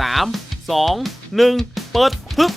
สามสองหนึ่งเปิดฮึบ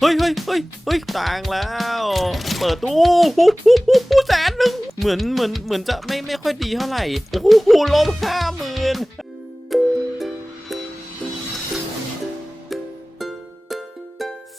เฮ้ยเฮ้ยเฮ้ยเฮ้ยต่างแล้ว เปิดตู้หูหูหูหูแสนหนึ่งเหมือนเหมือนเหมือนจะไม่ไม่ค่อยดีเท่าไหร่โอ้โหลบห้าหมื่น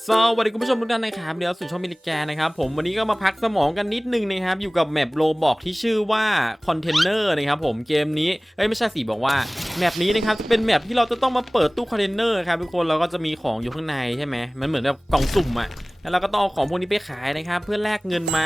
สวัสดีคุณผู้ชมทุกท่านนะครับเดี๋ยวสู่ช่องมิลิแกนนะครับผมวันนี้ก็มาพักสมองกันนิดนึงนะครับอยู่กับแมปโลบอกที่ชื่อว่าคอนเทนเนอร์นะครับผมเกมนี้เอ้ยไม่ใช่สิบอกว่าแมปนี้นะครับจะเป็นแมปที่เราจะต้องมาเปิดตู้คอนเทนเนอร์ครับทุกคนเราก็จะมีของอยู่ข้างในใช่ไหมมันเหมือนแบบกล่องสุ่มอะแล้วเราก็ต้องเอาของพวกนี้ไปขายนะครับเพื่อแลกเงินมา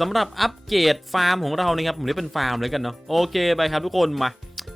สำหรับอัปเกรดฟาร์มของเรานะครับผมเรียกเป็นฟาร์มเลยกันเนาะโอเคไปครับทุกคนมา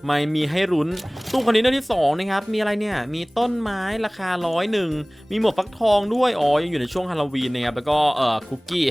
ไม่มีให้รุ้นตู้คอนเทนเนอร์ที่2นะครับมีอะไรเนี่ยมีต้นไม้ราคาร้อยหนึ่งมีหมวกฟักทองด้วยอ๋อยังอยู่ในช่วงฮาโลวีนนะครับแล้วก็เอ่อคุกกี้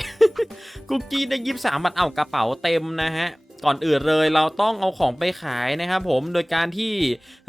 คุกกี้ได้ยี่สามบาทเอากระเป๋าเต็มนะฮะก่อนอื่นเลยเราต้องเอาของไปขายนะครับผมโดยการที่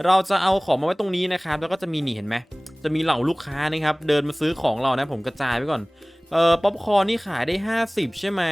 เราจะเอาของมาไว้ตรงนี้นะครับแล้วก็จะมีนี่เห็นไหมจะมีเหล่าลูกค้านะครับเดินมาซื้อของเรานะผมกระจายไว้ก่อนเอ่อป๊อปคอร์นนี่ขายได้ 50 ใช่ไหม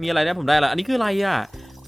มีอะไรได้ผมได้ละอันนี้คืออะไรอะ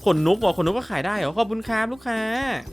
ขนนกเหรอขนนกก็ขายได้เหรอขอบคุณครับลูกค้า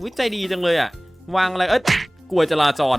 วิใจดีจังเลยอะ วางอะไรเอ้ยกลัวจราจร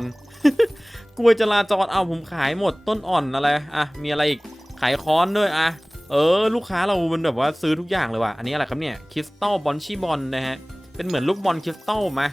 กลัวจราจรเอาผมขายหมดต้นอ่อนอะไรอะมีอะไรอีกขายค้อนด้วยอะเออ ลูกค้าเรามันแบบว่าซื้อทุกอย่างเลยว่ะอันนี้อะไรครับเนี่ยคริสตัลบอลชีบอลนะฮะเป็นเหมือนลูกบอลคริสตัลมา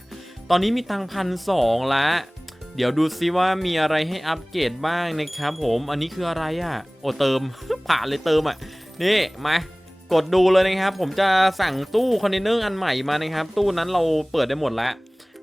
ตอนนี้มีตังพันสองละเดี๋ยวดูซิว่ามีอะไรให้อัปเกรดบ้างนะครับผมอันนี้คืออะไรอะ โอเติม ผ่านเลยเติมอะนี่มา กดดูเลยนะครับ ผมจะสั่งตู้คอนเทนเนอร์อันใหม่มานะครับ ตู้นั้นเราเปิดได้หมดแล้ว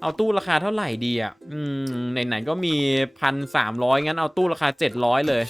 เอาตู้ราคาเท่าไหร่ดีอะ อืม ไหนๆก็มีพันสามร้อยงั้นเอาตู้ราคา700เลย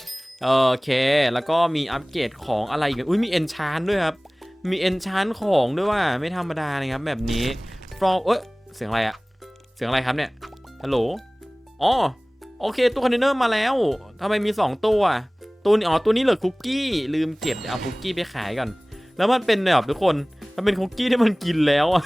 โอเค แล้วก็มีอัปเกรดของอะไรอีกอุ้ยมีเอนชานด้วยครับ มีเอนชานของด้วยว่าไม่ธรรมดานะครับ แบบนี้ฟลอเอ้ยเสียงอะไรอะเสียงอะไรครับเนี่ย ฮัลโหล อ๋อ โอเค ตู้คอนเทนเนอร์มาแล้วทำไมมี2ตัว ตัวนี้อ๋อ ตัวนี้เหลือคุกกี้ ลืมเก็บเดี๋ยวเอาคุกกี้ไปขายก่อน แล้วมันเป็นแบบทุกคน มันเป็นคุกกี้ที่มันกินแล้วอะ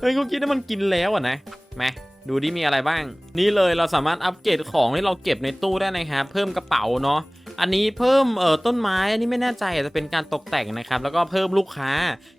เป็นคุกกี้ที่มันกินแล้วอะนะมาดูดิมีอะไรบ้าง นี่เลยเราสามารถอัปเกรดของที่เราเก็บในตู้ได้นะครับ เพิ่มกระเป๋าเนาะอันนี้เพิ่มเอ่อต้นไม้อันนี้ไม่แน่ใจอาจจะเป็นการตกแต่งนะครับ แล้วก็เพิ่มลูกค้า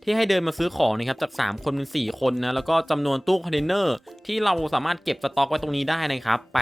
ที่ให้เดินมาซื้อของนะครับจาก 3 คนเป็น4คนนะแล้วก็จำนวนตู้คอนเทนเนอร์ที่เราสามารถเก็บสต็อกไว้ตรงนี้ได้นะครับไป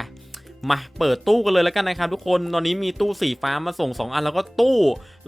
มาเปิดตู้กันเลยแล้วกันนะครับทุกคนตอนนี้มีตู้สีฟ้ามาส่ง 2 อันแล้วก็ตู้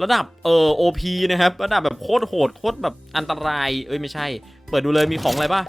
ระดับเอ่อ OP นะครับระดับแบบโคตรโหดโคตรแบบอันตรายเอ้ยไม่ใช่ เปิดดูเลยมีของอะไรป่ะ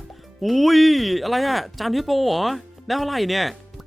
อุ้ยอะไรอะจานที่โปเหรอได้เท่าไหร่เนี่ย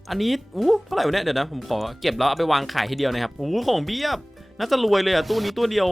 อันนี้อู้เท่าไหร่วะเนี่ยเดี๋ยวนะผมขอเก็บแล้วเอาไปวางขายทีเดียวนะครับอู้ของเบี้ยบน่าจะรวยเลยอะตู้นี้ตัวเดียว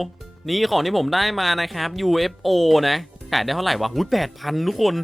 นี่ของที่ผมได้มานะครับ UFO นะขายได้เท่าไหร่วะอุ้ยแปดพันทุกคน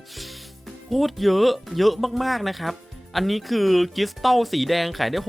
โคตรเยอะเยอะมากๆนะครับ อันนี้คือคริสตัลสีแดงขายได้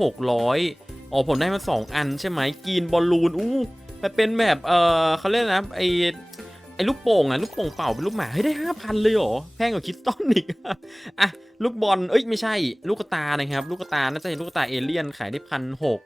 600อ๋อผมได้มา2 อันใช่ไหมกรีนบอลลูนอู้แต่เป็นแบบเออเขาเรียกนะไอไอลูกโป่งอะลูกโป่งเป่าเป็นลูกหมาเฮ้ยได้5,000เลยเหรอแพงกว่าคริสตัลอีกอะลูกบอลเอ้ยไม่ใช่ ลูกตานะครับ ลูกตาน่าจะเป็นลูกตาเอเลี่ยนขายได้พันหก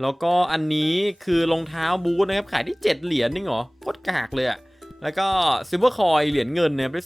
แล้วก็อันนี้คือรองเท้าบูทนะครับขายได้7เหรียญนี่เหรอโคตรกากเลยอะแล้วก็ซิลเวอร์คอยเหรียญเงินเนี่ยได้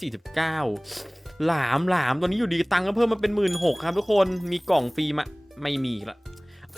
49 หลามหลามตอนนี้อยู่ดีตังค์ก็เพิ่มมาเป็นหมื่นหกครับทุกคนมีกล่องฟรีมาไม่มีละ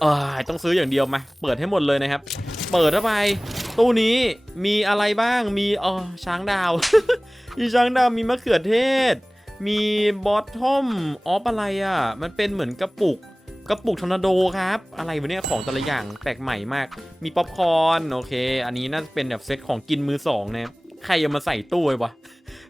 เออต้องซื้ออย่างเดียวมา เปิดให้หมดเลยนะครับ เปิดเข้าไป ตู้นี้มีอะไรบ้างมีเออช้างดาว มีช้างดาวมีมะเขือเทศ มีบอททอมออฟอะไรอะ มันเป็นเหมือนกระปุกกระปุกทอร์นาโดครับ อะไรวะเนี่ยของแต่ละอย่างแปลกใหม่มาก มีป๊อปคอร์นโอเค อันนี้น่าจะเป็นแบบเซตของกินมือสองนะใครเอามาใส่ตู้ไว้วะ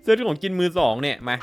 เซตของกินมือสองเนี่ยมา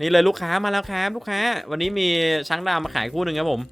นี่เลยลูกค้ามาแล้วครับลูกค้า วันนี้มีช้างดาวมาขายคู่หนึ่งครับผม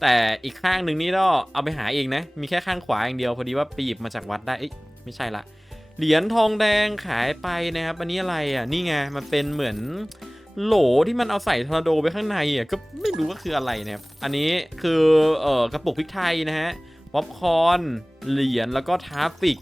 แต่อีกข้างหนึ่งนี่ก็เอาไปหาเองนะ มีแค่ข้างขวาอย่างเดียวพอดีว่าไปหยิบมาจากวัดได้เอ้ยไม่ใช่ละเหรียญทองแดงขายไปนะครับอันนี้อะไรอะนี่ไงมันเป็นเหมือนโหลที่มันเอาใส่ทอร์นาโดไปข้างในอะก็ไม่รู้ว่าคืออะไรนะครับอันนี้คือเอ่อกระปุกพริกไทยนะฮะป๊อปคอนเหรียญแล้วก็ทาฟิก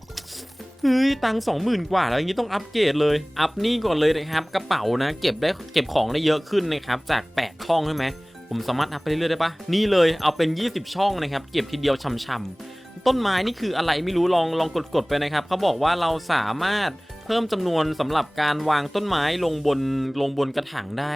เฮ้ยตังสองหมื่นกว่าแล้วอย่างนี้ต้องอัปเกรดเลย อัพนี่ก่อนเลยนะครับกระเป๋านะ เก็บได้เก็บของได้เยอะขึ้นนะครับจาก8ช่องใช่ไหมผมสามารถอัพไปเรื่อยๆได้ปะนี่เลยเอาเป็น 20 ช่องนะครับเก็บทีเดียวช่ำๆต้นไม้นี่คืออะไรไม่รู้ลองลองกดๆไปนะครับเขาบอกว่าเราสามารถเพิ่มจำนวนสำหรับการวางต้นไม้ลงบนลงบนกระถางได้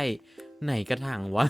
ไหนกระถางวะ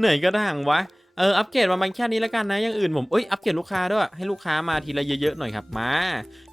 ไหนกระถางวะ เอออัปเกรดมามันแค่นี้แล้วกันนะอย่างอื่นผมเอ้ยอัปเกรดลูกค้าด้วยให้ลูกค้ามาทีละเยอะๆหน่อยครับมา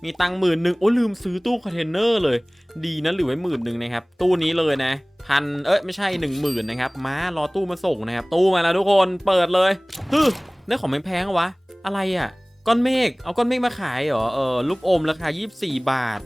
มีตังหมื่นหนึ่งโอ้ลืมซื้อตู้คอนเทนเนอร์เลย ดีนะเหลือไว้หมื่นหนึ่งนะครับตู้นี้เลยนะพันเอ้ยไม่ใช่หนึ่งหมื่นนะครับมารอตู้มาส่งนะครับตู้มาแล้วทุกคนเปิดเลยฮึได้ของแพงวะอะไรอะก้อนเมฆเอาก้อนเมฆมาขายเหรอเออลูกอมราคา 24 บาท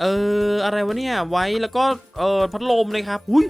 เอออะไรวะเนี่ยไว้แล้วก็เออพัดลมเลยครับอุ้ย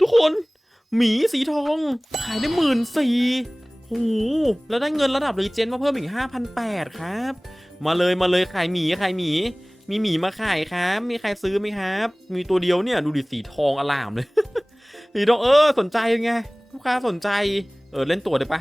ทุกคนหมีสีทองขายได้หมื่นสี่ โอ้โหแล้วได้เงินระดับรีเจนมาเพิ่มอีก5,800ครับ มาเลยมาเลยขายหมีขายหมี มีหมีมาขายครับ มีใครซื้อไหมครับ มีตัวเดียวเนี่ยดูดิสีทองอลามเลยสีทองเออสนใจไงลูกค้าสนใจเออเล่นตัวได้ปะ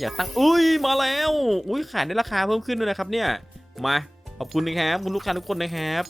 อยากตั้งอุ้ยมาแล้วอุ้ยขายได้ราคาเพิ่มขึ้นด้วยนะครับเนี่ยมาขอบคุณนะครับคุณลูกค้าทุกคนนะครับ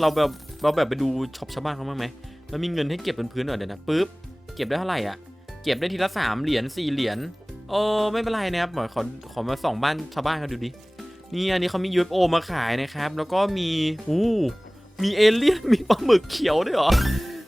เราแบบเราแบบไปดูช็อปชาวบ้านเขาบ้างไหมแล้วมีเงินให้เก็บบนพื้นหน่อยเดี๋ยวนะปึ๊บเก็บได้เท่าไหร่อะเก็บได้ทีละสามเหรียญสี่เหรียญ โอ้ไม่เป็นไรนะครับขอขอมาส่องบ้านชาวบ้านเขาดูดินี่อันนี้เขามี UFO มาขายนะครับ แล้วก็มีอู้มีเอเลี่ยนมีปลาหมึกเขียวด้วยเหรอ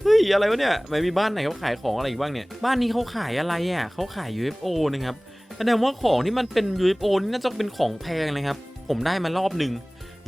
เฮ้ยอะไรวะเนี่ยไม่มีบ้านไหนเขาขายของอะไรอีกบ้างเนี่ยบ้านนี้เขาขายอะไรอะเขาขาย UFO นะครับแสดงว่าของที่มันเป็น UFO นี่น่าจะเป็นของแพงเลยครับ ผมได้มารอบหนึ่ง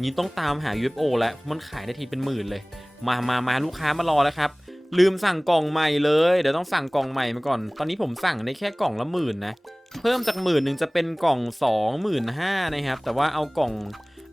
นี้ต้องตามหา UFO แล้วเพราะมันขายได้ทีเป็นหมื่นเลย มามามาลูกค้ามารอแล้วครับลืมสั่งกล่องใหม่เลย เดี๋ยวต้องสั่งกล่องใหม่มาก่อน ตอนนี้ผมสั่งได้แค่กล่องละหมื่นนะ เพิ่มจากหมื่นหนึ่งจะเป็นกล่องสองหมื่นห้านะครับ แต่ว่าเอากล่อง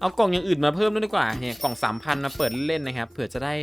เอากล่องอย่างอื่นมาเพิ่มด้วยดีกว่าเนี่ยกล่องสามพันมาเปิดเล่นๆนะครับเผื่อจะได้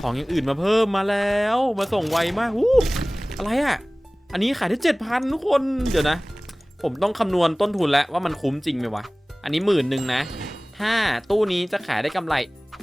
ของอย่างอื่นมาเพิ่มมาแล้วมาส่งไวมากอู้อะไรอะ่ะ อันนี้ขายได้เจ็ดพันทุกคนเดี๋ยวนะ ผมต้องคำนวณต้นทุนแล้วว่ามันคุ้มจริงไหมวะ อันนี้หมื่นหนึ่งนะ ถ้าตู้นี้จะขายได้กำไร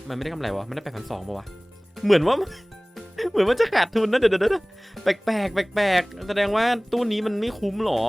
มันไม่ได้กำไรวะมันได้แปดพันสองป่าวะเหมือนว่าเหมือนว่าจะขาดทุนนะเดี๋ยวเดี๋ยวเดี๋ยวแปลกแปลกแปลกแปลกแสดงว่าตู้นี้มันไม่คุ้มหรอ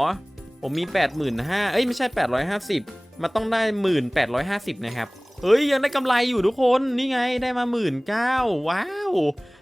ผมมีแปดหมื่นห้าเอ้ยไม่ใช่แปดร้อยห้าสิบมันต้องได้หมื่นแปดร้อยห้าสิบนะครับ เฮ้ย ยังได้กำไรอยู่ทุกคนนี่ไงได้มาหมื่นเก้าว้าว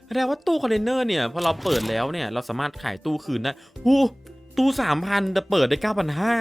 แสดงว่าตู้คอนเทนเนอร์เนี่ยพอเราเปิดแล้วเนี่ยเราสามารถขายตู้คืนได้หูตู้สามพันแต่เปิดได้เก้าพันห้า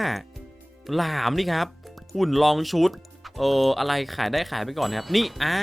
หลามนี่ครับหุ่นลองชุดเอออะไรขายได้ขายไปก่อนนะครับนี่อ่า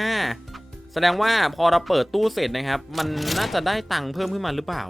แสดงว่าพอเราเปิดตู้เสร็จนะครับ มันน่าจะได้ตังค์เพิ่มขึ้นมาหรือเปล่า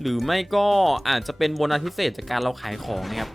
หรือไม่ก็อาจจะเป็นโบนัสพิเศษจากการเราขายของนะครับ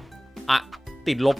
อะติดลบ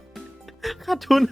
900 ขาดทุน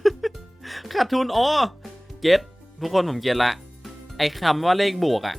ขาดทุนอ๋อเก็ตทุกคนผมเก็ตละ ไอ้คำว่าเลขบวกอะ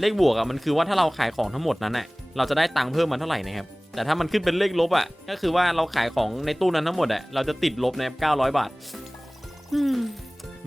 เลขบวกอะมันคือว่าถ้าเราขายของทั้งหมดนั้นอะเราจะได้ตังค์เพิ่มมาเท่าไหร่นะครับ แต่ถ้ามันขึ้นเป็นเลขลบอะก็คือว่าเราขายของในตู้นั้นทั้งหมดอะเราจะติดลบนะครับ900 บาทอืม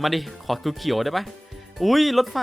มาดิ ขอเขียวๆได้ปะอุ้ยรถไฟ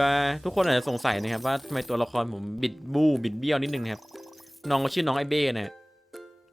ว่ะทุกคนอาจจะสงสัยนะครับว่าทำไมตัวละครผมบิดบูบิดเบี้ยวนิดนึงนะครับน้องเขาชื่อน้องไอเบ้เนี่ย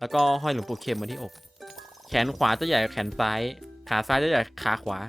แล้วก็ห้อยหลวงปู่เข็มมาที่อก แขนขวาจะใหญ่แขนซ้าย ขาซ้ายจะใหญ่ขาขวา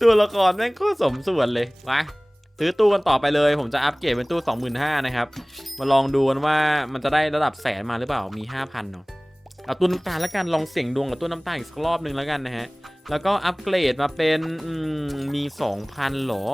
ตัวละครแม่งโคตรสมส่วนเลยมาซื้อตู้กันต่อไปเลย ผมจะอัปเกรดเป็นตู้ 25,000นะครับ มาลองดูกันว่ามันจะได้ระดับแสนมาหรือเปล่า มี 5,000เนาะ เอาตู้น้ำตาลแล้วกัน ลองเสี่ยงดวงกับตู้น้ำตาลอีกสักรอบหนึ่งแล้วกันนะฮะ แล้วก็อัปเกรดมาเป็นมมี2,000หรอ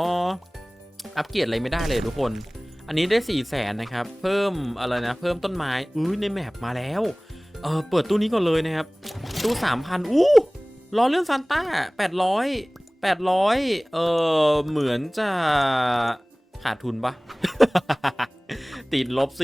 อัปเกรดอะไรไม่ได้เลยทุกคน อันนี้ได้4 0 0แสนนะครับ เพิ่มอะไรนะ เพิ่มต้นไม้อุ้ยในแมปมาแล้ว เออเปิดตู้นี้ก่อนเลยนะครับ ตู้3,000อู้รอเลื่อนซานต้า800 800เออเหมือนจะขาดทุนปะติดลบ423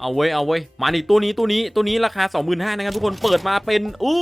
เอาเว้ย เอาเว้ย มาดิตัวนี้ตัวนี้ตัวนี้ราคา 25,000นะครับทุกคนเปิดมาเป็นอู้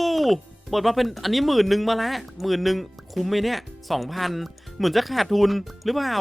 เปิดมาเป็นอันนี้หมื่นหนึ่งมาแล้วหมื่นหนึ่งคุ้มไหมเนี่ยสองพันเหมือนจะขาดทุนหรือเปล่า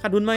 ขาดทุนไหม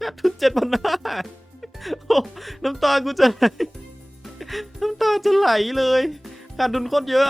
ขาดทุนเจ็ดพันห้าน้ำตากูจะไหล น้ำตาจะไหลเลยขาดทุนโคตรเยอะ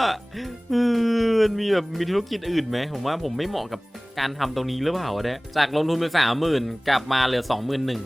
มันมีแบบมีธุรกิจอื่นไหมผมว่าผมไม่เหมาะกับการทำตรงนี้หรือเปล่าเนี่ยจากลงทุนไปสามหมื่นกลับมาเหลือสองหมื่นหนึ่ง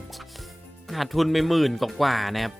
ขาดทุนไปหมื่นกว่าๆนะครับ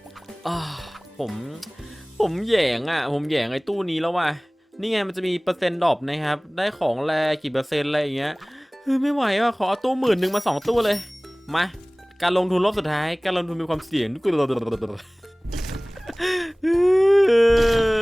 ผมผมแยงอะ ผมแยงไอ้ตู้นี้แล้วว่ะ นี่ไงมันจะมีเปอร์เซ็นต์ดรอปนะครับ ได้ของแรกี่เปอร์เซ็นต์อะไรอย่างเงี้ยคือไม่ไหวว่ะขอเอาตู้หมื่นหนึ่งมาสองตู้เลย มา การลงทุนรอบสุดท้าย การลงทุนมีความเสี่ยงทุกคน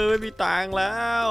ไม่มีตังค์แล้ว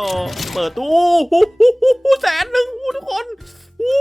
เปิดตู้หูหูหูแสนหนึ่งหูทุกคน หู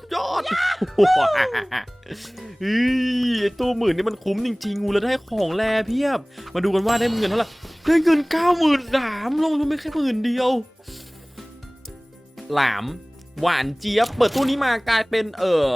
สุดยอดเฮ้ยไอ้ตู้หมื่นนี่มันคุ้มจริงๆงูแล้วได้ของแรเพียบ มาดูกันว่าได้เงินเท่าไหร่ได้เงินเก้าหมื่นสามลงทุนไปแค่หมื่นเดียว หลาม หวานเจี๊ยบ เปิดตู้นี้มากลายเป็นเออ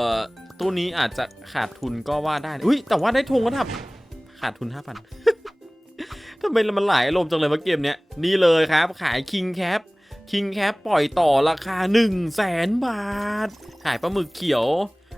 ตู้นี้อาจจะขาดทุนก็ว่าได้นะอุ้ยแต่ว่าได้ทุนก็ทำขาดทุน5,000ทำไมมันหลายอารมณ์จังเลยว่าเกมเนี้ยนี่เลยครับ ขาย King Cap King Cap ป 킹แคปปล่อยต่อราคา 1 0 0 0 0แสนบาท ขายปลาหมึกเขียว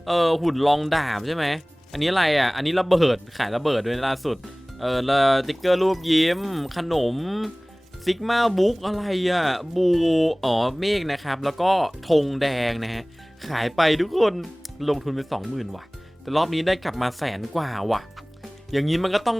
เออหุ่นลองดาบใช่ไหม อันนี้อะไรอะ อันนี้ระเบิด ขายระเบิดด้วยล่าสุด เออลติ๊กเกอร์รูปยิ้ม ขนมซิกมาบุ๊กอะไรอะ บู อ๋อ เมฆนะครับ แล้วก็ธงแดงนะฮะ ขายไปทุกคน ลงทุนไป 20,000 ว่ะ แต่รอบนี้ได้กลับมาแสนกว่าว่ะ อย่างนี้มันก็ต้อง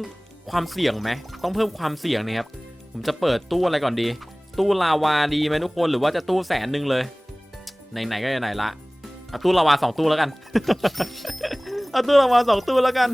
ความเสี่ยงไหม ต้องเพิ่มความเสี่ยงนะครับ ผมจะเปิดตู้อะไรก่อนดี ตู้ลาวาดีไหมทุกคนหรือว่าจะตู้แสนหนึ่งเลยไหนๆก็ไหนละเอาตู้ลาวาสองตู้แล้วกันเอาตู้ลาวาสองตู้แล้วกัน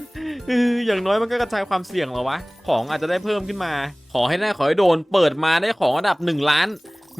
อย่างน้อยมันก็กระจายความเสี่ยงหรอวะของอาจจะได้เพิ่มขึ้นมา ขอให้ได้ขอให้โดนเปิดมาได้ของระดับ1ล้าน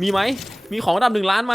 มีไหมมีของระดับ1ล้านไหม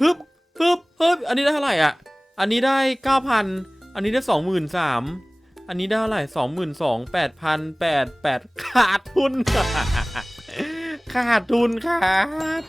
ฮึบฮึบฮึบอันนี้ได้เท่าไหร่อะ อันนี้ได้9,000อันนี้ได้23,000อันนี้ได้เท่าไหร่สองหมื่นสองแปดพันแปดแปดขาดทุน ขาดทุนครับ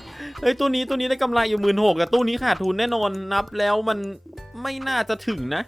เฮ้ยตัวนี้ตัวนี้ได้กำไรอยู่หมื่นหกแต่ตู้นี้ขาดทุนแน่นอนนับแล้วมันไม่น่าจะถึงนะ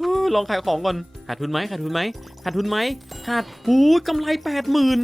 อลองขายของก่อนขาดทุนไหมขาดทุนไหมขาดทุนไหมขาดหูยกำไรแปดหมื่น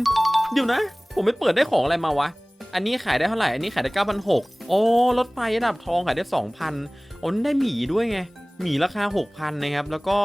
เดี๋ยวนะ ผมไม่เปิดได้ของอะไรมาวะ อันนี้ขายได้เท่าไหร่ อันนี้ขายได้เก้าพันหกโอ้รถไฟระดับทองขายได้สองพันโอ้นี่ได้หมีด้วยไงหมีราคาหกพันนะครับ แล้วก็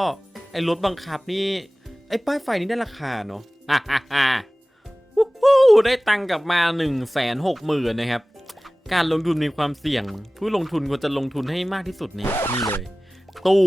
ไอ้รถบังคับนี่ไอ้ป้ายไฟนี้ได้ราคาเนาะฮ่าฮ่า ได้ตังกลับมา1นึ่งแสนหกหมื่นนะครับ การลงทุนมีความเสี่ยง ผู้ลงทุนควรจะลงทุนให้มากที่สุดนี่นี่เลย ตู้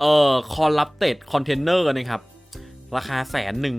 เอ่อคอลับเต็ดคอนเทนเนอร์นะครับ ราคาแสนหนึ่ง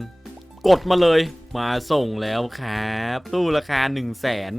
กดมาเลยมาส่งแล้วครับ ตู้ราคา1นึ่งแสน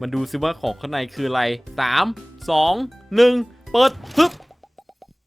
มาดูซิว่าของข้างในคืออะไร 3 2 1 เปิดฮึบ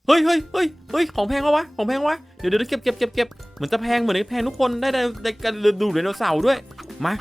เฮ้ยเฮ้ยเฮ้ยเฮ้ยของแพงวะวะของแพงวะเดี๋ยวเดี๋ยวเก็บเก็บเก็บเก็บเหมือนจะแพงเหมือนจะแพงทุกคนได้ได้ได้การดูไดโนเสาร์ด้วยมา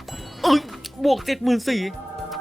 เอ้ยบวกเจ็ดหมื่นสี่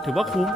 ถือว่าคุ้ม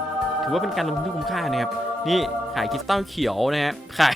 ถือว่าเป็นการลงทุนที่คุ้มค่านะครับนี่ขายคริสตัลเขียวนะฮะขาย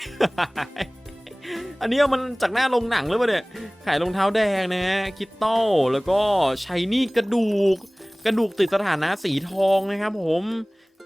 อันนี้มันจากหน้าโรงหนังหรือเปล่าเนี่ยขายรองเท้าแดงนะฮะคริสตัลแล้วก็ชายนี่กระดูก กระดูกติดสถานะสีทองนะครับผม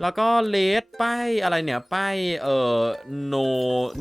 แล้วก็เลสป้ายอะไรเนี่ยป้ายเอ่อโน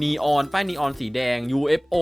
นีออนป้ายนีออนสีแดง UFO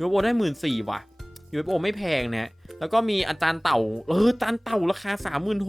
UFO ได้หมื่นสี่ว่ะ UFO ไม่แพงนะแล้วก็มีอาจารย์เต่าเอออาจารย์เต่าราคา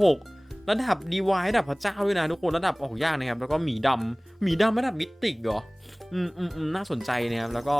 36,000ระดับดีวายระดับพระเจ้าด้วยนะทุกคนระดับออกยากนะครับ แล้วก็หมีดำหมีดำระดับมิติกเหรออืมอืมอืมน่าสนใจนะครับ แล้วก็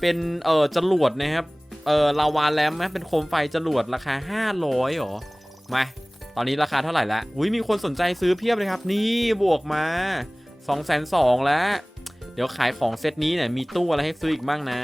เป็นเอ่อจรวดนะครับเอ่อลาวาแลมนะเป็นโคมไฟจรวดราคา500เหรอมา ตอนนี้ราคาเท่าไหร่แล้วอุ้ยมีคนสนใจซื้อเพียบเลยครับ นี่บวกมา2องแสนสองแล้ว เดี๋ยวขายของเซตนี้เนี่ยมีตู้อะไรให้ซื้ออีกบ้างนะ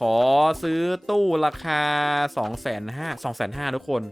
ขอซื้อตู้ราคา2องแสนห้าสองแสนห้าทุกคน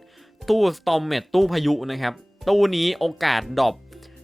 ตู้สตอมเมตตู้พายุนะครับ ตู้นี้โอกาสดรอ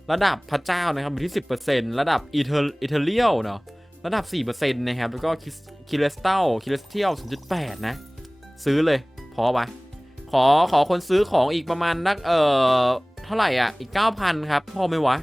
ประดับพระเจ้านะครับอยู่ที่ 10%ระดับอีเทอร์อีเทเรียลเนาะระดับ 4%นะครับ แล้วก็คิเลสตัลคิเลสเทียล0.8 นะ ซื้อเลย พอปะ ขอขอคนซื้อของอีกประมาณนักเอ่อเท่าไหร่อะอีก 9,000 ครับ พอไหมวะ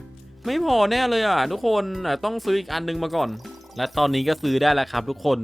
ไม่พอแน่เลยอะ ทุกคนต้องซื้ออีกอันนึงมาก่อน และตอนนี้ก็ซื้อได้แล้วครับ ทุกคน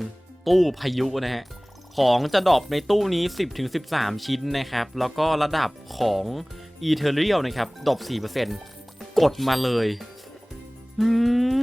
ตู้พายุนะฮะของจะดรอปในตู้นี้ 10-13 ชิ้นนะครับ แล้วก็ระดับของ e t h e r e a l นะครับดรอป4%กดมาเลย อื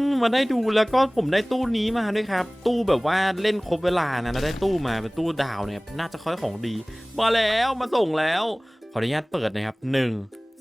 มมาได้ดูแล้วก็ผมได้ตู้นี้มาด้วยครับ ตู้แบบว่าเล่นครบเวลานะแล้วได้ตู้มาเป็นตู้ดาวเนี่ยน่าจะค่อยของดี มาแล้วมาส่งแล้ว ขออนุญาตเปิดนะครับหนึ่ง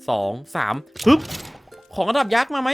สองสามปึ๊บของระดับยักษ์มาไหม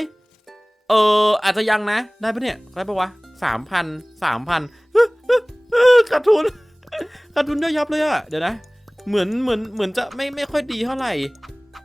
เอออาจจะยังนะ ได้ปะเนี่ยได้ปะวะสามพันสามพันขาดทุนขาดทุนเยอะยับเลยอะเดี๋ยวนะ เหมือนเหมือนเหมือนจะไม่ไม่ค่อยดีเท่าไหร่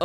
เอ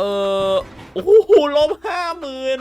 อ โอ้โหลบห้าหมื่น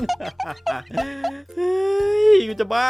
เฮ้ยกูจะบ้า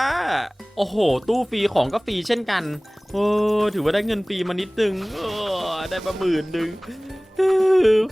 โอ้โห ตู้ฟรีของก็ฟรีเช่นกัน โอ้ถือว่าได้เงินฟรีมานิดนึงเออได้มาหมื่นหนึ่ง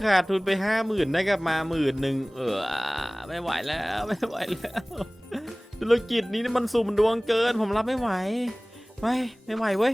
ขาดทุนไปห้าหมื่นได้กลับมาหมื่นหนึ่งเออไม่ไหวแล้วไม่ไหวแล้วธุรกิจนี้มันสุ่มดวงเกิน ผมรับไม่ไหว ไม่ไม่ไหวเว้ย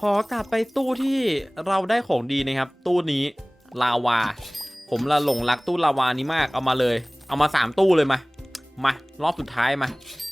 ขอกลับไปตู้ที่เราได้ของดีนะครับ ตู้นี้ลาวา ผมละหลงรักตู้ลาวานี้มากเอามาเลย เอามาสามตู้เลยมา มารอบสุดท้ายมา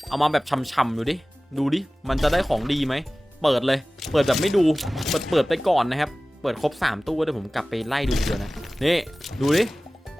เอามาแบบช่ำๆดูดิ ดูดิ มันจะได้ของดีไหม เปิดเลย เปิดแบบไม่ดู เปิดเปิดไปก่อนนะครับ เปิดครบ 3 ตู้เดี๋ยวผมกลับไปไล่ดูเดียวนะ นี่ ดูดิ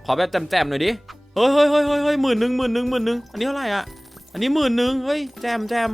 ขอแบบแจมๆหน่อยดิ เฮ้ยเฮ้ยเฮ้ยเฮ้ยเฮ้ยหมื่นหนึ่งหมื่นหนึ่งหมื่นหนึ่งอันนี้เท่าไหร่อะ อันนี้หมื่นหนึ่งเฮ้ย แจมแจม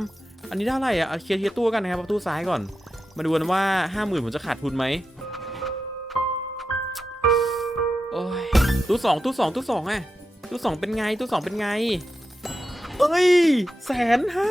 อันนี้ได้อะไรอะ เคลียร์เคลียร์ตู้กันนะครับเอาตู้ซ้ายก่อน มาดูกันว่าห้าหมื่นผมจะขาดทุนไหม ตู้สองตู้สองตู้สองอะตู้สองเป็นไงตู้สองเป็นไง เอ้ยแสนห้า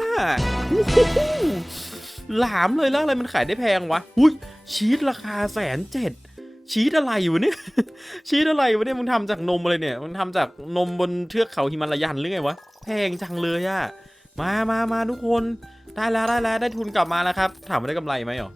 หลามเลยแล้วอะไรมันขายได้แพงวะอุ้ยชีสราคาแสนเจ็ดชีสอะไรอยู่เนี่ยชีสอะไรวะเนี่ยมึงทำจากนมอะไรเนี่ยมึงทำจากนมบนเทือกเขาหิมาลายันหรือไงวะแพงจังเลยอะมามามาทุกคนได้แล้วได้แล้วได้ทุนกลับมาแล้วครับ ถามว่าได้กำไรไหมหรอ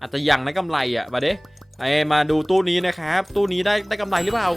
อาจจะยังนะกำไรอะมาเด้ไอมาดูตู้นี้นะครับ ตู้นี้ได้ได้กำไรหรือเปล่า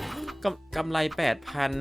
กำไรแปดพัน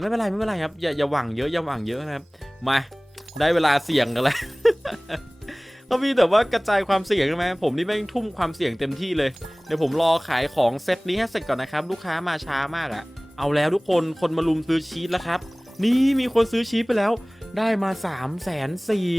ไม่เป็นไรไม่เป็นไรครับอย่าอย่าหวังเยอะอย่าหวังเยอะนะครับมาได้เวลาเสี่ยงกันแล้วก็มีแต่ว่ากระจายความเสี่ยงใช่ไหมผมนี่แม่งทุ่มความเสี่ยงเต็มที่เลยเดี๋ยวผมรอขายของเซตนี้ให้เสร็จก่อนนะครับ ลูกค้ามาช้ามากอะ่ะ เอาแล้วทุกคนคนมาลุมซื้อชีสแล้วครับ นี่มีคนซื้อชีสไปแล้ว ได้มา3ามแสนสี่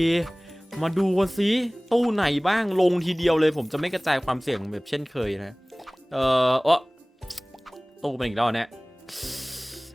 มาดูกันซิตู้ไหนบ้างลงทีเดียวเลย ผมจะไม่กระจายความเสี่ยงแบบเช่นเคยนะ เออโอะตู้เป็นอีกแล้วเนี่ย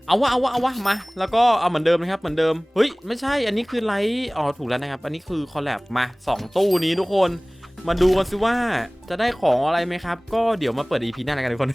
เอาวะเอาวะเอาวะมา แล้วก็เอาเหมือนเดิมนะครับเหมือนเดิมเฮ้ยไม่ใช่อันนี้คือไลท์อ๋อถูกแล้วนะครับ อันนี้คือคอลแลบมาสองตู้นี้ทุกคนมาดูกันสิว่าจะได้ของอะไรไหมครับ ก็เดี๋ยวมาเปิด EP หน้ากันทุกคน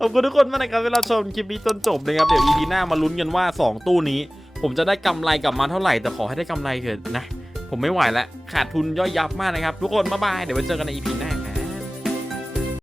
ขอบคุณทุกคนมากนะครับเวลาชมคลิปนี้จนจบนะครับ เดี๋ยว EP หน้ามาลุ้นกันว่า 2 ตู้นี้ ผมจะได้กำไรกลับมาเท่าไหร่ แต่ขอให้ได้กำไรเถอะนะ ผมไม่ไหวแล้วขาดทุนย่อยยับมากนะครับ ทุกคนบ๊ายบายเดี๋ยวไว้เจอกันใน EP หน้า